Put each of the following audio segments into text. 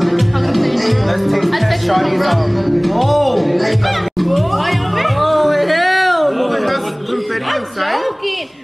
Let's take I texted Shawty's um. Oh! Why are we? Oh hell!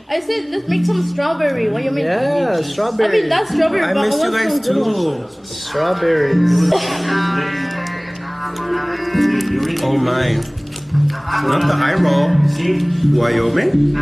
I said let's make some strawberry. Why you make? Yeah, I strawberry. mean that's strawberry, I missed I you guys good too. Strawberries. Oh my. Not the eye roll. Wyoming?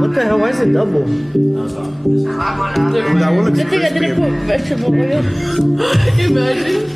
What the hell? Why is it double? Oh, that one looks Good thing I didn't crispy. put vegetable oil. Imagine.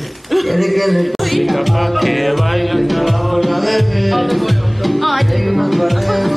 Olive oil. Oh, I didn't.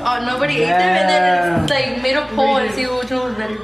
Uh, nobody ate them, and then it's, like made a poll and see which one was better.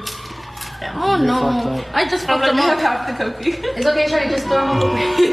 Oh no. I just fucked them up. half the cookie. It's okay, Shawty, just throw them away.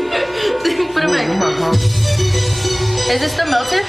Put them back. Is this still melted?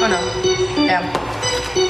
Oh no. Damn.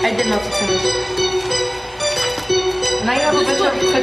I did melt it too much. Now you have a bunch of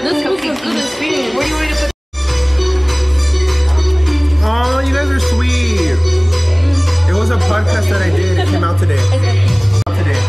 This was a cupcakes. good experience. Where do you want to put? Oh, you guys are sweet. It was a podcast that I did. It came out today.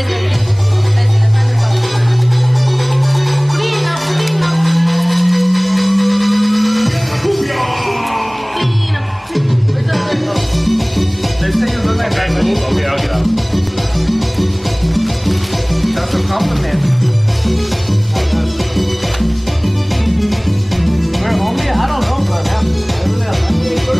Today. Clean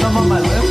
some on my lips.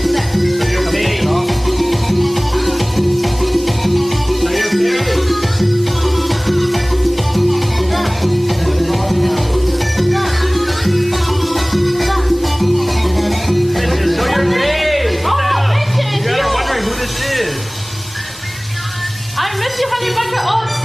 I miss you, honey butter oats.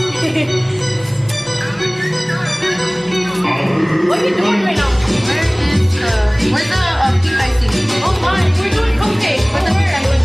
what are you doing right now? Where is the where's the uh, pink icing? Oh my, we're doing cupcakes. Where's the pink icing?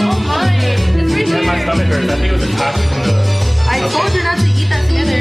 Oh my, it's right Man, my stomach hurts. I think it was a taco from the. I told you not to eat that together.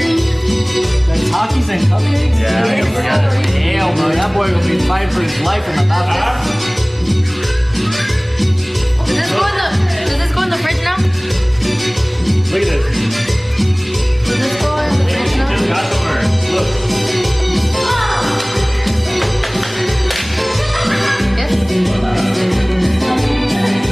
The Takis and cupcakes? Yeah, I can forget it. Hell no, that boy gonna be fighting for his life in the bathroom.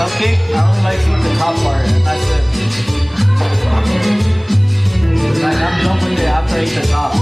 Cupcake, I only like to eat the top part, and that's it. Like, I'm done with it after I eat the top.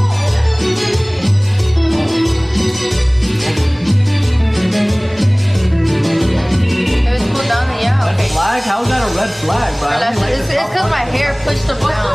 If it's cooled down, yeah. Okay. Flag? How's that a red flag, bro? I It's only like it's because my hair pushed them down.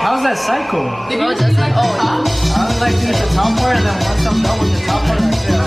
How's that cycle? Oh, it's just like oh. I only like to eat the top part, and then once I'm done with the top part, that's. It.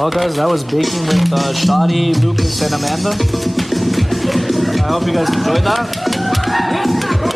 Oh, guys, that was baking with uh, Shawty, Lucas, and Amanda. I hope you guys enjoyed that.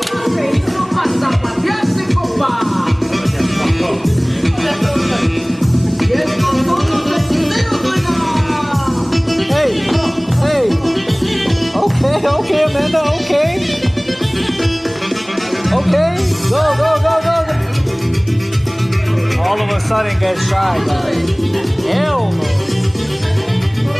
All of a sudden get shy, guys. Hell.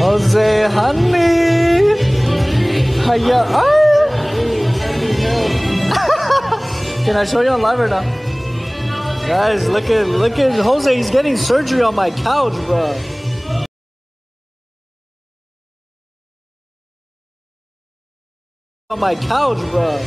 Jose honey. Hiya. Ah. Can I show you on live or not? Guys, look at look at Jose. He's getting surgery on my couch, bro. On my couch, bro.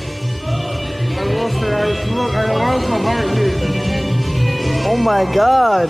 Oh my god.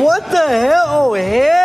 What the hell? Oh hell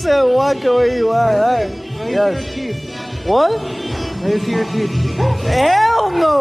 said, "Walk where you are." Alright. Yes. teeth. What? Let me see your teeth. Hell no!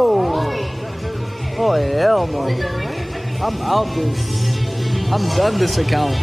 Oh hell no! I'm out this. I'm done this account.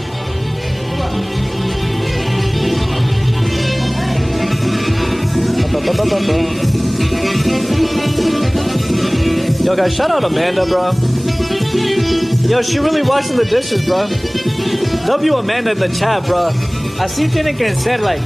Yo guys, shout out Amanda, bro. Yo, she really washing the dishes, bro. W Amanda in the chat, bro. Así tiene que ser, like,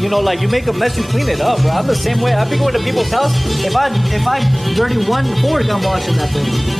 you know, like you make a mess, you clean it up, bro. I'm the same way. I've been going to people's house. If I if I dirty one fork, I'm washing that thing.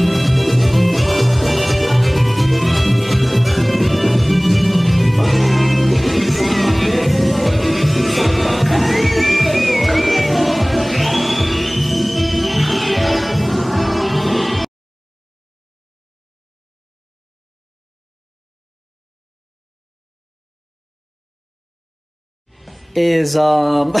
Is um